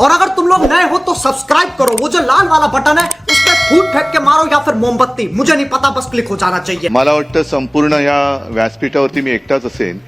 और अगर तुम लोग नए हो तो सब्सक्राइब करो। वो जो लाल वाला बटन है उस पर फूट फेंक के मारो या फिर मोमबत्ती। मुझे नहीं पता बस क्लिक हो जाना चाहिए। मला वाटतं संपूर्ण या व्यासपीठावरती मी एकटाच असेन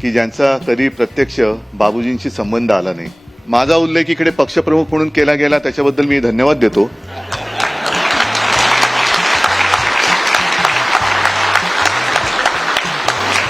की ज्यांचा कधी प्रत्यक्ष बाबूजींशी संबंध आला नाही. माझा उल्लेख इकडे पक्षप्रमुख म्हणून केला गेला त्याच्याबद्दल मी धन्यवाद देतो.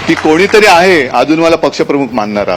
की कोणीतरी आहे अजून मला पक्षप्रमुख मानणारा.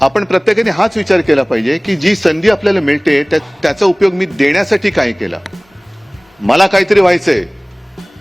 आपण प्रत्येकाने हाच विचार केला पाहिजे की जी संधी आपल्याला मिळते त्या- त्याचा उपयोग मी देण्यासाठी काय केला. मला काहीतरी व्हायचंय.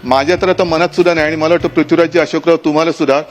माझ्या तर आता मनात सुद्धा नाही आणि मला वाटतं पृथ्वीराजजी अशोकराव तुम्हाला सुद्धा.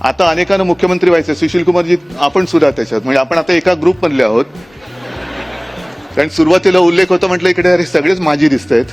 आता अनेकांना मुख्यमंत्री व्हायचंय. सुशील कुमारजी आपण सुद्धा त्याच्यात. म्हणजे आपण आता एका ग्रुप मधले आहोत. कारण सुरुवातीला उल्लेख होता म्हटलं इकडे अरे सगळेच माझी दिसत आहेत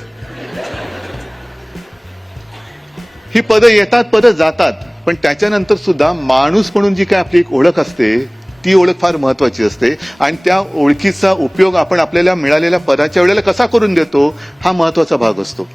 ही पदं येतात पदं जातात. पण त्याच्यानंतर सुद्धा माणूस म्हणून जी काय आपली एक ओळख असते ती ओळख फार महत्वाची असते. आणि त्या ओळखीचा उपयोग आपण आपल्याला मिळालेल्या पदाच्या वेळेला कसा करून देतो हा महत्त्वाचा भाग असतो.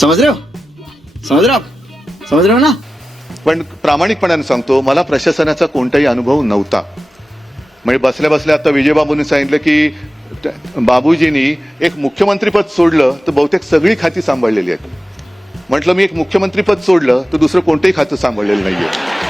समझ रहे हो ना पण प्रामाणिकपणाने सांगतो मला प्रशासनाचा कोणताही अनुभव नव्हता. म्हणजे बसल्या बसल्या आता विजयबाबूंनी सांगितलं की बाबूजींनी एक मुख्यमंत्रीपद सोडलं तर बहुतेक सगळी खाती सांभाळलेली आहेत. म्हटलं मी एक मुख्यमंत्रीपद सोडलं तर दुसरं कोणतंही खातं सांभाळलेलं नाहीये.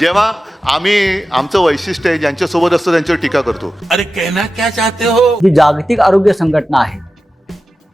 जेव्हा आम्ही आमचं वैशिष्ट्य आहे ज्यांच्यासोबत असतं त्यांच्यावर टीका करतो अरे कहना क्या चाहते हो जी जागतिक आरोग्य संघटना आहे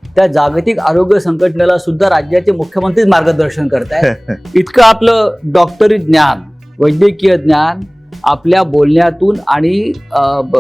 त्या जागतिक आरोग्य संघटनेला सुद्धा राज्याचे मुख्यमंत्रीच मार्गदर्शन करतायत इतकं आपलं डॉक्टरी ज्ञान वैद्यकीय ज्ञान आपल्या बोलण्यातून आणि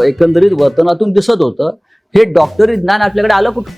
एकंदरीत वर्तनातून दिसत होतं हे डॉक्टरी ज्ञान आपल्याकडे आलं कुठं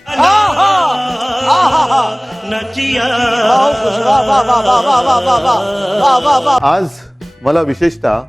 आज मला विशेषतः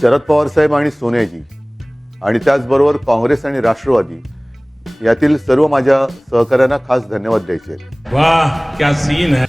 शरद पवार साहेब आणि सोनियाजी आणि त्याचबरोबर काँग्रेस आणि राष्ट्रवादी यातील सर्व माझ्या सहकाऱ्यांना खास धन्यवाद द्यायचे क्या सीन है?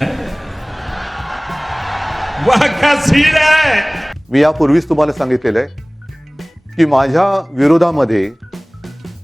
वाह क्या सीन है? मी यापूर्वीच तुम्हाला सांगितलेलं आहे की माझ्या विरोधामध्ये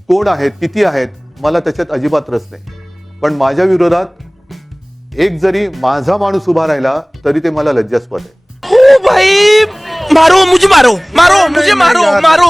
कोण आहेत किती आहेत मला त्याच्यात अजिबात रस नाही. पण माझ्या विरोधात एक जरी माझा माणूस उभा राहिला तरी ते मला लज्जास्पद आहे. ओ भाई मारो मुझे मारो मारो मुझे मारो मारो।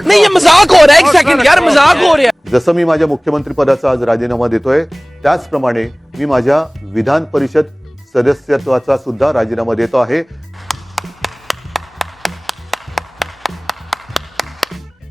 नहीं ये मजाक हो रहा है एक सेकंड यार मजाक हो रहा है। जसं मी माझ्या मुख्यमंत्री पदाचा आज राजीनामा देतोय त्याचप्रमाणे मी माझ्या विधान परिषद सदस्यत्वाचा सुद्धा राजीनामा देतो आहे.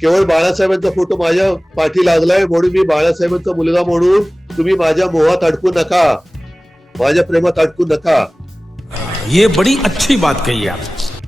केवळ बाळासाहेबांचा फोटो माझ्या पाठी लागलाय म्हणून मी बाळासाहेबांचा मुलगा म्हणून तुम्ही माझ्या मोहात अडकू नका. माझ्या प्रेमात अडकू नका. ये बड़ी अच्छी बात कही आप।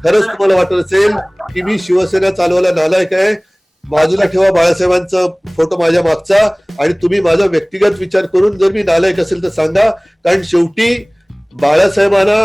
खरंच तुम्हाला वाटत असेल की मी शिवसेना चालवायला नालायक आहे. बाजूला ठेवा बाळासाहेबांचा फोटो माझ्या मागचा आणि तुम्ही माझा व्यक्तिगत विचार करून जर मी नालायक असेल तर सांगा. कारण शेवटी बाळासाहेबांना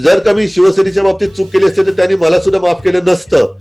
जर का मी शिवसेनेच्या बाबतीत चूक केली असते तर त्यांनी मला सुद्धा माफ केलं नसतं.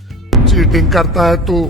चीटिंग करता है तू.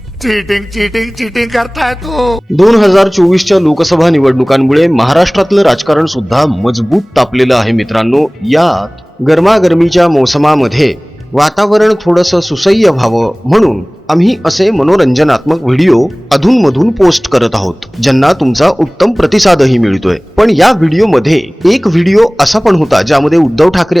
चीटिंग चीटिंग चीटिंग करताय तू. दोन हजार चोवीसच्या लोकसभा निवडणुकांमुळे महाराष्ट्रातलं राजकारण सुद्धा मजबूत तापलेलं आहे मित्रांनो. यात गरमागरमीच्या मोसमामध्ये वातावरण थोडंसं सुसह्य व्हावं म्हणून आम्ही असे मनोरंजनात्मक व्हिडिओ अधूनमधून पोस्ट करत आहोत ज्यांना तुमचा उत्तम प्रतिसादही मिळतोय. पण या व्हिडिओमध्ये एक व्हिडिओ असा पण होता ज्यामध्ये उद्धव ठाकरे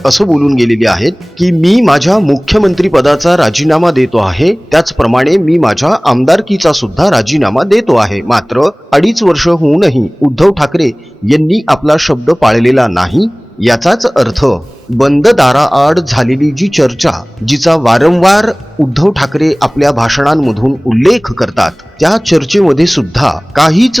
असं बोलून गेलेले आहेत की मी माझ्या मुख्यमंत्री पदाचा राजीनामा देतो आहे त्याचप्रमाणे मी माझ्या आमदारकीचा सुद्धा राजीनामा देतो आहे. मात्र अडीच वर्ष होऊनही उद्धव ठाकरे यांनी आपला शब्द पाळलेला नाही याचाच अर्थ बंद दाराआड झालेली जी चर्चा जिचा वारंवार उद्धव ठाकरे आपल्या भाषणांमधून उल्लेख करतात त्या चर्चेमध्ये सुद्धा काहीच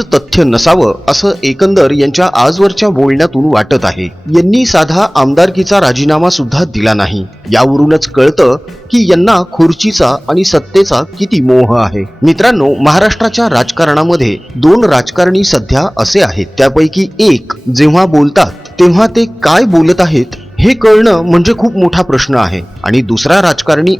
तथ्य नसावं असं एकंदर यांच्या आजवरच्या बोलण्यातून वाटत आहे. यांनी साधा आमदारकीचा राजीनामा सुद्धा दिला नाही. यावरूनच कळतं की यांना खुर्चीचा आणि सत्तेचा किती मोह आहे. मित्रांनो महाराष्ट्राच्या राजकारणामध्ये दोन राजकारणी सध्या असे आहेत. त्यापैकी एक जेव्हा बोलतात तेव्हा ते काय बोलत आहेत हे कळणं म्हणजे खूप मोठा प्रश्न आहे. आणि दुसरा राजकारणी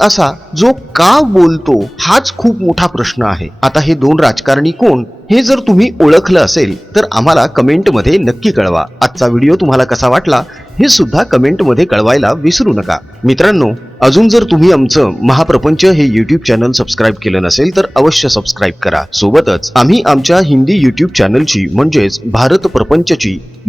असा जो का बोलतो हाच खूप मोठा प्रश्न आहे. आता हे दोन राजकारणी कोण हे जर तुम्ही ओळखलं असेल तर आम्हाला कमेंटमध्ये नक्की कळवा. आजचा व्हिडिओ तुम्हाला कसा वाटला हे सुद्धा कमेंटमध्ये कळवायला विसरू नका. मित्रांनो अजून जर तुम्ही आमचं महाप्रपंच हे युट्यूब चॅनल सबस्क्राईब केलं नसेल तर अवश्य सबस्क्राईब करा. सोबतच आम्ही आमच्या हिंदी युट्यूब चॅनलची म्हणजेच भारत प्रपंचची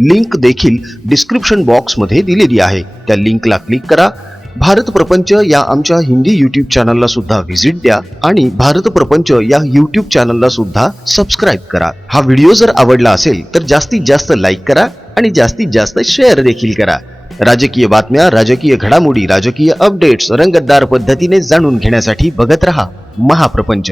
लिंक देखील डिस्क्रिप्शन बॉक्समध्ये दिलेली आहे. त्या लिंकला क्लिक करा. भारत प्रपंच या आमच्या हिंदी युट्यूब चॅनलला सुद्धा व्हिजिट द्या आणि भारत प्रपंच या युट्यूब चॅनलला सुद्धा सबस्क्राईब करा. हा व्हिडिओ जर आवडला असेल तर जास्तीत जास्त लाईक करा आणि जास्तीत जास्त शेअर देखील करा. राजकीय बातम्या राजकीय घडामोडी राजकीय अपडेट्स रंगतदार पद्धतीने जाणून घेण्यासाठी बघत रहा महाप्रपंच.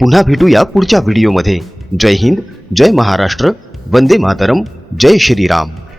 पुन्हा भेटूया पुढच्या व्हिडिओमध्ये जय हिंद जय महाराष्ट्र वंदे मातरम जय श्रीराम.